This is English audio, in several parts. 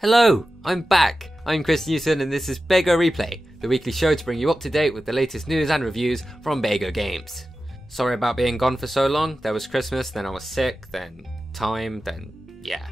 Hello, I'm back. I'm Chris Newton and this is Bago Replay, the weekly show to bring you up to date with the latest news and reviews from Bago Games. Sorry about being gone for so long. There was Christmas, then I was sick, then time, then yeah.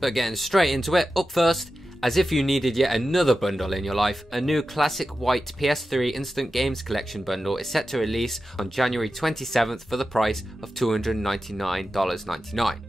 But getting straight into it, up first, as if you needed yet another bundle in your life, a new classic white PS3 Instant Games Collection bundle is set to release on January 27th for the price of $299.99.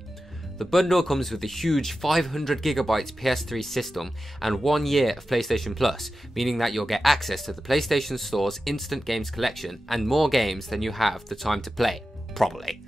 The bundle comes with a huge 500GB PS3 system and one year of PlayStation Plus, meaning that you'll get access to the PlayStation Store's Instant Games Collection and more games than you have the time to play. Probably.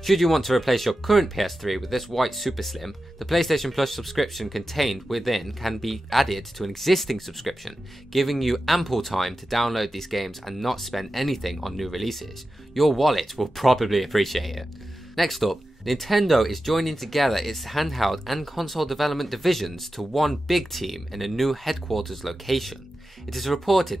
Should you want to replace your current PS3 with this white Super Slim, the PlayStation Plus subscription contained within can be added to an existing subscription, giving you ample time to download these games and not spend anything on new releases. Your wallet will probably appreciate it. Next up, Nintendo is joining together its handheld and console development divisions to one big team in a new headquarters location. It is reported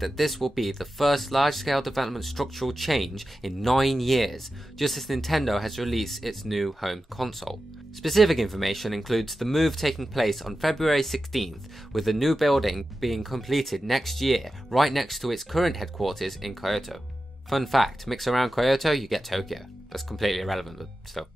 that this will be the first large scale development structural change in nine years, just as Nintendo has released its new home console. Specific information includes the move taking place on February 16th, with the new building being completed next year, right next to its current headquarters in Kyoto. Fun fact mix around Kyoto, you get Tokyo. That's completely irrelevant, but still.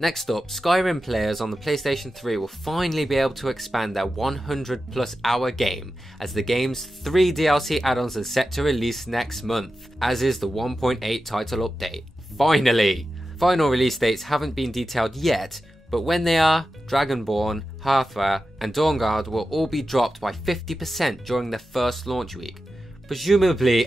Next up, Skyrim players on the PlayStation 3 will finally be able to expand their 100 plus hour game as the game's three DLC add ons are set to release next month, as is the 1.8 title update. Finally! Final release dates haven't been detailed yet, but when they are, Dragonborn, Hearthfire, and Dawnguard will all be dropped by 50% during their first launch week, presumably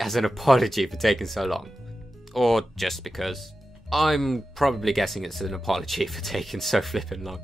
as an apology for taking so long. Or just because. I'm probably guessing it's an apology for taking so flippin' long.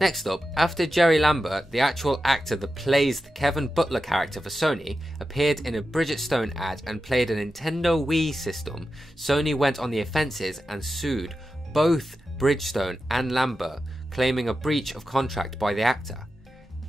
Next up, after Jerry Lambert, the actual actor that plays the Kevin Butler character for Sony, appeared in a Bridgestone ad and played a Nintendo Wii system, Sony went on the offences and sued both Bridgestone and Lambert, claiming a breach of contract by the actor.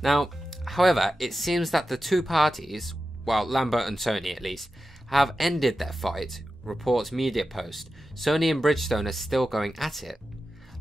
Now, however, it seems that the two parties, well, Lambert and Sony at least, have ended their fight, reports Media Post, Sony and Bridgestone are still going at it.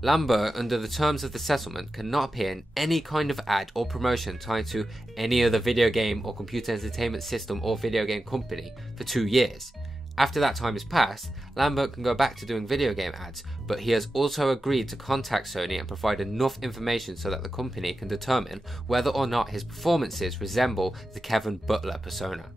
Lambert, under the terms of the settlement, cannot appear in any kind of ad or promotion tied to any other video game or computer entertainment system or video game company for two years. After that time has passed, Lambert can go back to doing video game ads, but he has also agreed to contact Sony and provide enough information so that the company can determine whether or not his performances resemble the Kevin Butler persona.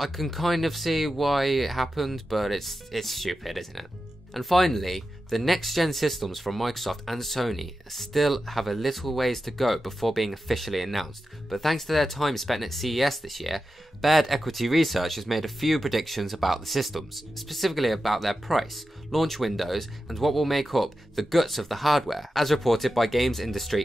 I can kind of see why it happened, but it's it's stupid, isn't it? And finally, the next gen systems from Microsoft and Sony still have a little ways to go before being officially announced, but thanks to their time spent at CES this year, Baird Equity Research has made a few predictions about the systems, specifically about their price, launch windows, and what will make up the guts of the hardware, as reported by Games Industry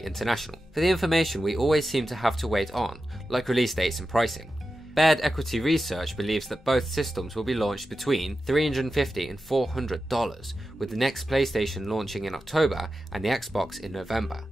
International. For the information we always seem to have to wait on, like release dates and pricing. Baird Equity Research believes that both systems will be launched between 350 and $400, with the next PlayStation launching in October and the Xbox in November.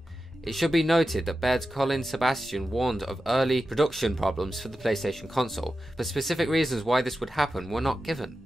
It should be noted that Baird's Colin Sebastian warned of early production problems for the PlayStation console, but specific reasons why this would happen were not given.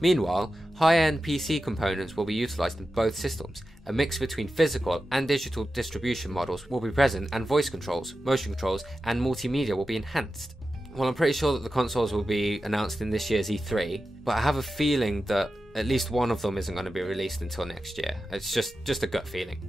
Meanwhile, high end PC components will be utilised in both systems. A mix between physical and digital distribution models will be present, and voice controls, motion controls, and multimedia will be enhanced. Well, I'm pretty sure that the consoles will be announced in this year's E3, but I have a feeling that at least one of them isn't going to be released until next year. It's just just a gut feeling.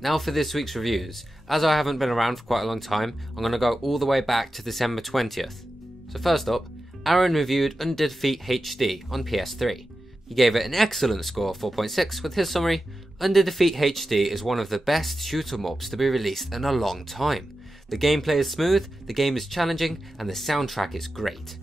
Now for this week's reviews. As I haven't been around for quite a long time, I'm going to go all the way back to December 20th. So first up, Aaron reviewed Under Defeat HD on PS3. He gave it an excellent score of 4.6 with his summary, Under Defeat HD is one of the best shoot 'em ups to be released in a long time. The gameplay is smooth, the game is challenging, and the soundtrack is great.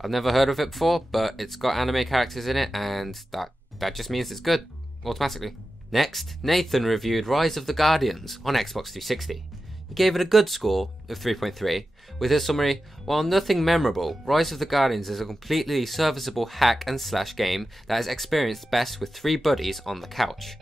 I've never heard of it before, but it's got anime characters in it, and that, that just means it's good, automatically. Next, Nathan reviewed Rise of the Guardians on Xbox 360. He gave it a good score of 3.3, with his summary While nothing memorable, Rise of the Guardians is a completely serviceable hack and slash game that is experienced best with three buddies on the couch.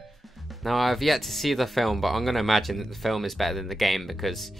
Now, I've yet to see the film, but I'm going to imagine that the film is better than the game because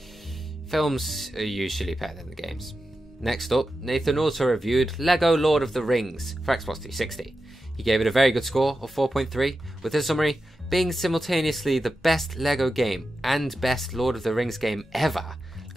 Films are usually better than the games. Next up, Nathan also reviewed LEGO Lord of the Rings for Xbox 360. He gave it a very good score of 4.3, with his summary being simultaneously the best LEGO game and best Lord of the Rings game ever.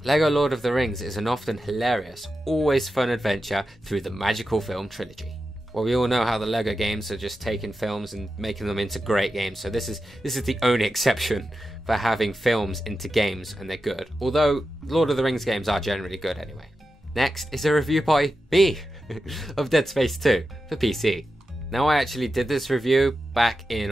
LEGO Lord of the Rings is an often hilarious, always fun adventure through the magical film trilogy. Well, we all know how the LEGO games are just taking films and making them into great games, so this is this is the only exception for having films into games and they're good. Although Lord of the Rings games are generally good anyway. Next is a review by me of Dead Space 2 for PC. Now, I actually did this review back in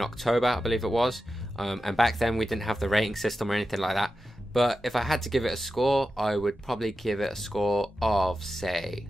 October, I believe it was, um, and back then we didn't have the rating system or anything like that. But if I had to give it a score, I would probably give it a score of, say,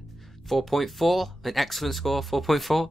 4.4, an excellent score, 4.4.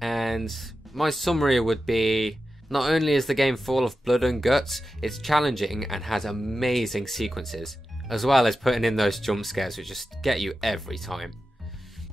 And my summary would be not only is the game full of blood and guts, it's challenging and has amazing sequences, as well as putting in those jump scares which just get you every time.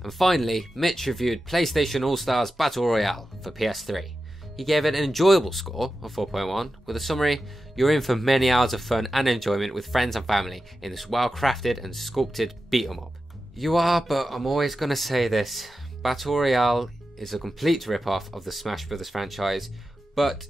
And finally, Mitch reviewed PlayStation All Stars Battle Royale for PS3. He gave it an enjoyable score of 4.1, with a summary You're in for many hours of fun and enjoyment with friends and family in this well crafted and sculpted beat 'em up. You are, but I'm always gonna say this Battle Royale is a complete rip off of the Smash Bros. franchise, but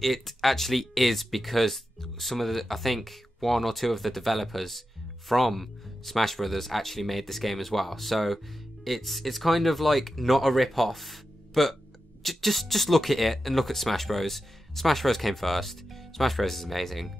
it actually is because some of the, I think, one or two of the developers from Smash Brothers actually made this game as well. So it's it's kind of like not a rip off, but j- just just look at it and look at Smash Bros. Smash Bros came first. Smash Bros is amazing.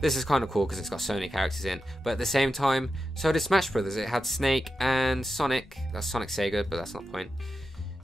This is kind of cool because it's got Sony characters in, but at the same time, so did Smash Brothers. It had Snake and Sonic. That's Sonic Sega, but that's not the point.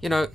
You know,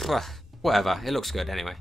whatever. It looks good anyway.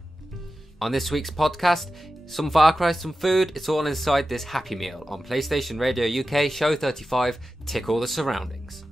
On this week's podcast, some Far Cry, some food, it's all inside this Happy Meal on PlayStation Radio UK Show 35 Tickle the Surroundings.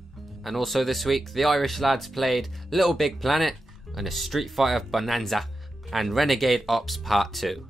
And also this week, the Irish lads played Little Big Planet and a Street Fighter Bonanza and Renegade Ops Part 2.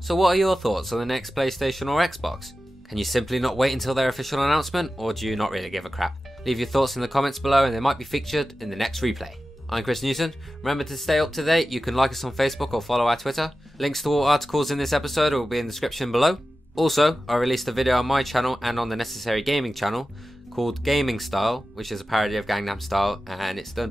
So, what are your thoughts on the next PlayStation or Xbox? Can you simply not wait until their official announcement, or do you not really give a crap? Leave your thoughts in the comments below and they might be featured in the next replay. I'm Chris Newton. Remember to stay up to date. You can like us on Facebook or follow our Twitter. Links to all articles in this episode will be in the description below. Also, I released a video on my channel and on the Necessary Gaming channel called Gaming Style, which is a parody of Gangnam Style, and it's done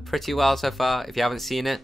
pretty well so far. If you haven't seen it,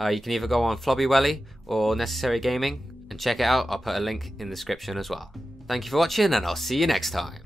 uh, you can either go on Flobby Welly or Necessary Gaming and check it out. I'll put a link in the description as well. Thank you for watching, and I'll see you next time.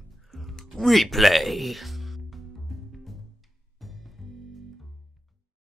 Replay.